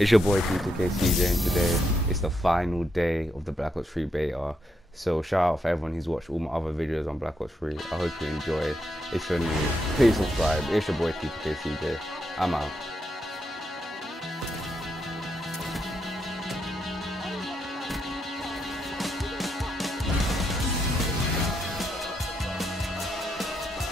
It's your boy T2K Cejai and today it's the final day of the Black Ops 3 beta. So shout out for everyone who's watched all my other videos on Black Ops 3. I hope you enjoy. If you're new, please subscribe. It's your boy T2K Cejai. I'm out.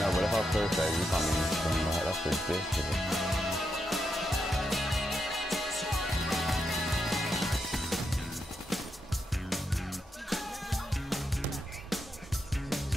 No, but if I first say you that's.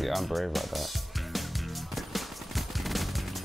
See, I'm brave like that.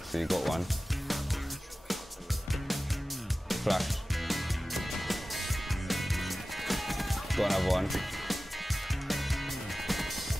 So you got one. Flash. Got another one.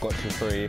Got to three.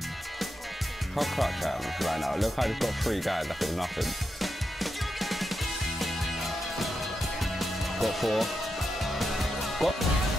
How clutch I am right now. Look, I just got three guys like it was nothing. Got four. Got.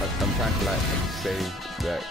I'm, I'm trying to like say that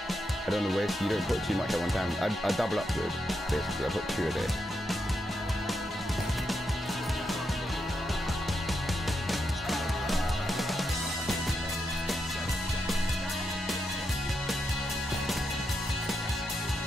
I don't know where you don't put too much at one time. I, I double up good, basically. I put two a day.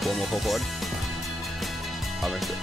One more forward. I missed it.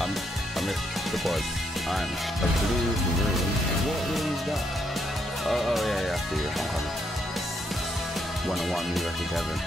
I'm, I missed the quad. I'm a blue room. What room is that? Oh, oh yeah, yeah, I see you. I'm. One on one, me versus Kevin.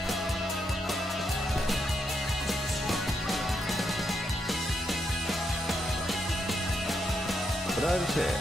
What did I just hit?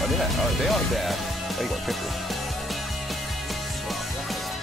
Oh, yeah. Oh, they are there. Oh, you got triple.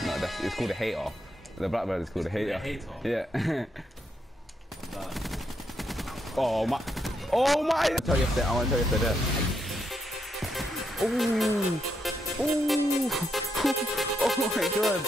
No, that's, it's called a HATR. The Blackbird is called a HATR. HATR? Yeah. oh my. Oh my! I tell you if they're, I want to tell you if they're dead. Ooh. Ooh. oh my god.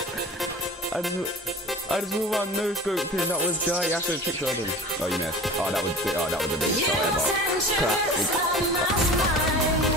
I just, I just moved on no scope pin. That was dirty. I should have tricked on him. Oh, you missed. Oh, that was, oh, that was the biggest shot ever. Classic.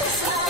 Yes.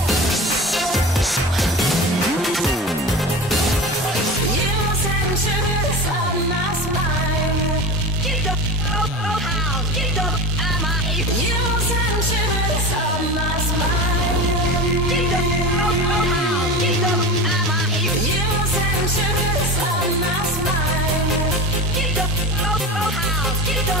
Individual,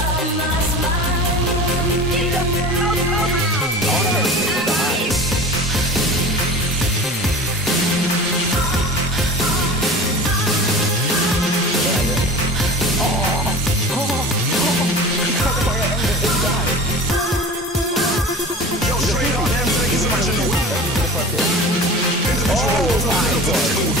goes around